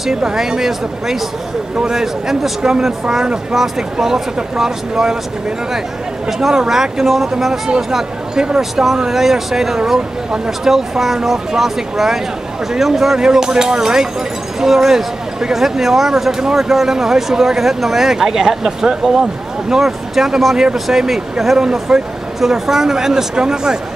see behind me is the police. So it is indiscriminate firing of plastic bullets at the Protestant loyalist community. There's not a racking on at the minute, so there's not. People are standing on either side of the road and they're still firing off plastic rounds. There's a young girl here over the other right, so there is. We get hit in the arm, there's another girl in the house over there get hit in the leg. I get hit in the foot with one. Another gentleman here beside me get hit on the foot, so they're firing them indiscriminately.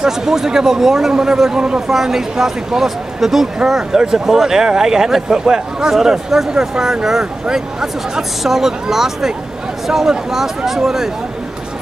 They're supposed to give a warning whenever they're going to be firing these plastic bullets. They don't care. There's a bullet there. I get hit in the foot with. There's what, they're, there's what they're firing there, right? That's a, that's solid plastic, solid plastic. So it is.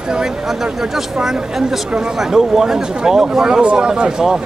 You know I mean? And they're, they're just firing indiscriminately. No warnings at all. No warnings at all.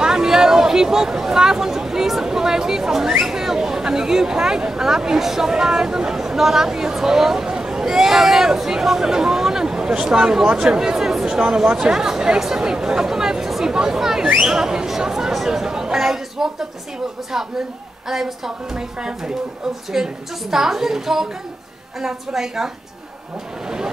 I'm your own people. 500 police have come out here from Liverpool and the UK, and I've been shot by them. Not happy at all. Down there at 3 o'clock in the morning. Just stand and watch standing watching. Just standing watching. Yeah, basically. I've come over to see bonfires and I've been shot at. And I just walked up to see what was happening and I was talking to my friend from over school, just standing talking and that's what I got.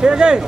Cheguei!